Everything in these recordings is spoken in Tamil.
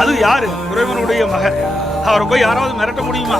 அது யாரு? துறைவனுடைய மகன். அவரை போய் யாராவது மிரட்ட முடியுமா?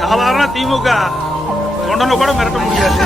சாதாரண திமுக. தொண்டனை கூட மிரட்ட முடியாது.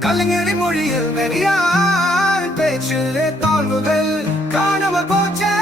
கலைஞரி மொழியில் வெறியால் பேச்சிலே தாழ்வுகள் காணாமல் போச்சே.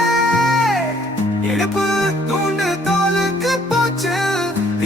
இடுப்பு தூண்டு தோலுக்கு போச்சு.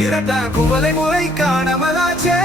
இரட்ட குவலை முறை காணாமலாச்சே.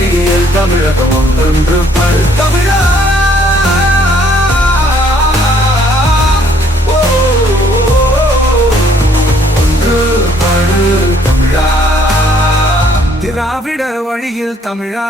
ஓரணிய தமிழகம் ஒன்று பாடு. தமிழா! ஒன்று பாடு. தமிழா! திராவிட வழியில் தமிழா.